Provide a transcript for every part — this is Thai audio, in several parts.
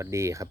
วัสดีครับ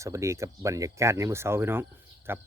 สวัสดีกับบรรยากาศยามมื้อเช้าพี่น้องครับ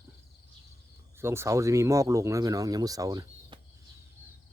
ช่วงเสาจะมีหมอกลงนะพี่น้องยามมือเช้านะ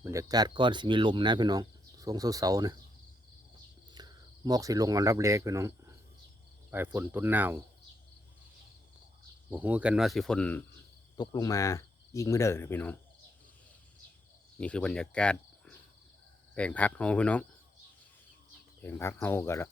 บรรยากาศก้อนสิมีลมนะพี่น้องช่วงเสาร์ๆนะหมอกสิลงอันรับแรกพี่น้องปลายฝนต้นหนาวบอกกันว่าสิฝนตกลงมาอีกมื้อเด้อนะพี่น้อง นี่คือบรรยากาศแปลงพักเฮาพี่น้องแปลงพักเฮากันละ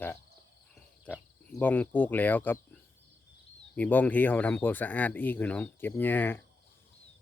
กะกั บ้องปลูกแล้วกับ มีบ้องที่เขาทำความสะอาดอีกพี่น้อง เก็บหญ้า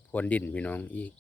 พรวนดินพี่น้องอีก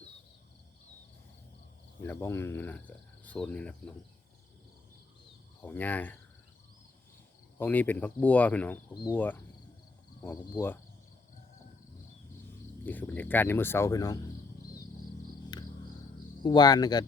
นี่ละบ้องนี่นะโซนนี่แหละพี่น้องเขาหญ้าบ้องนี้เป็นพักบัวพี่น้องพักบัวหัวพักบัวนี่คือบรรยากาศในมื้อเช้าพี่น้องเมื่อวานนี่ก็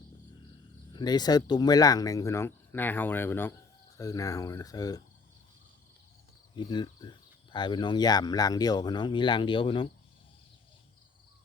ได้เสื้อตุ้มไว้ล่างหนึ่งพี่น้องหน้าเฮาเลยพี่น้องเสื้อหน้าเฮาเลยเสื้อ ลินพายพี่น้องยามล่างเดียวพี่น้อง มีล่างเดียวพี่น้อง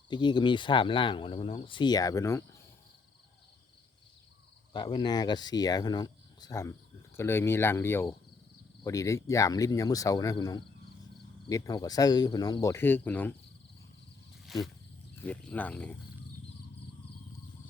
ตะกี้ก็มีสามล่างหมดแล้วพี่น้องเสียพี่น้องปะไว้หนาก็เสียพี่น้องสามก็เลยมีล่างเดียวพอดีได้ยามลิ้นยามมือเช้านะพี่น้องเบ็ดเฮาก็เสื้อพี่น้องบ่ทึกพี่น้องเวียดล่างนี่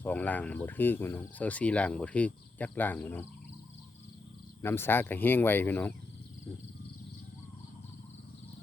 สองล่างน่ะบดทึกพี่น้องเซอร์ซี่ล่างบดทึกจักล่างพี่น้องน้ำซาก็แห้งไวพี่น้อง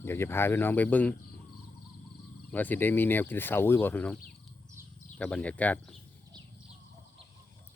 เดี๋ยวจะพาพี่น้องไปเบิ้งว่าสิได้มีแนวกินเสาอยู่บ่พี่น้องกับบรรยากาศ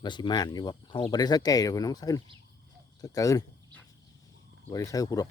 ว่าสิมานอยู่บ่เฮาบ่ได้สักไก่เดี๋ยวพี่น้องเซิร์นก็เกินบ่ได้เซิร์ผู้ดอก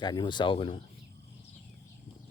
การนี้มันเสาพี่น้อง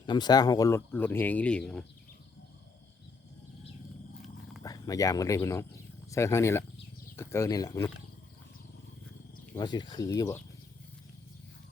น้ำซาเขาก็ลดลดแหงอีหลีพี่น้องมายามกันเลยพี่น้องใส่ห้างนี่แหละก็เกินนี่แหละพี่น้องว่าสิคืออยู่บ่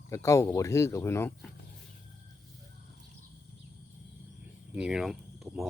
ก็เก้ากับบทือกับพี่น้อง นี่พี่น้องผมเอา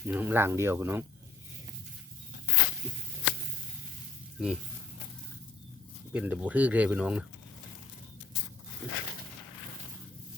พี่น้องล่างเดียวพี่น้อง นี่ เป็นแต่บทือเลยพี่น้องนะ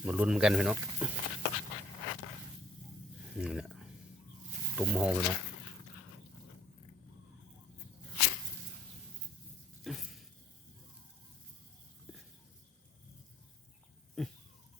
มาลุ้นกันพี่น้องนี่แหละตุ่มโฮพี่น้อง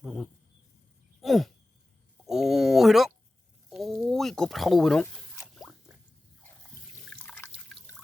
โอ้โอ้พี่น้องโอ้ยกบเท่าพี่น้อง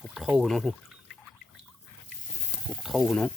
กบเท่าพี่น้องกบเท่าพี่น้อง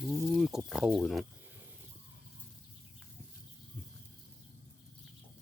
อุ้ยกบเท่าพี่น้อง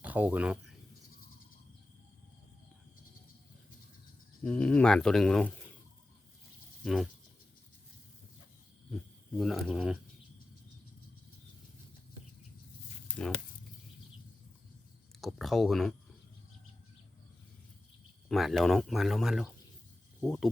เท่ากันเนาะอืมหมานตัวหนึ่งเนาะเนาะอืมอยู่หน้าเนาะเนาะกบเท่ากันเนาะหมานแล้วเนาะหมานแล้วหมานแล้วโอ้ตุ่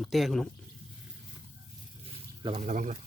มแตกเนาะระวังระวังเลย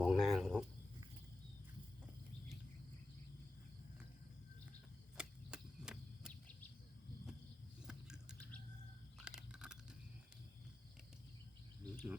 มองหน้าเนา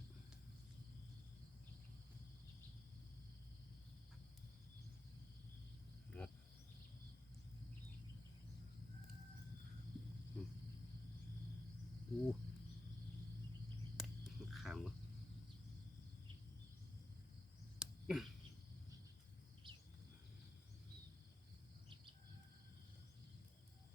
ะอู้ขางวะ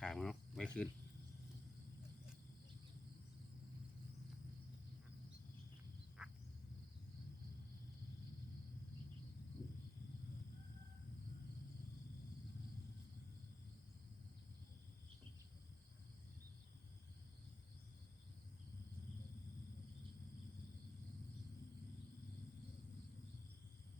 ขางเนาะไว้คืน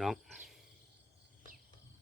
น้อง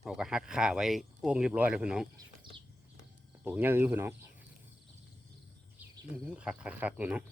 เราก็หักขาไว้โอ่งเรียบร้อยแล้วพี่น้องปลูกยังอยู่พี่น้องคักคักคักพี่น้อง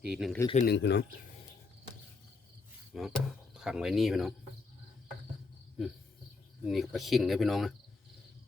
ตีหนึ่งทึ่ขึ้นหนึ่งพี่น้องน้องขังไว้นี่พี่น้องนี่ปลาขิงเลยพี่น้องนะ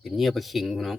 เป็นเงี้ยปลาขิงพี่น้อง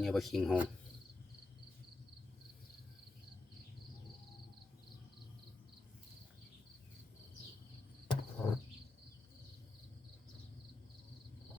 เงี้ยปลาขิงหอม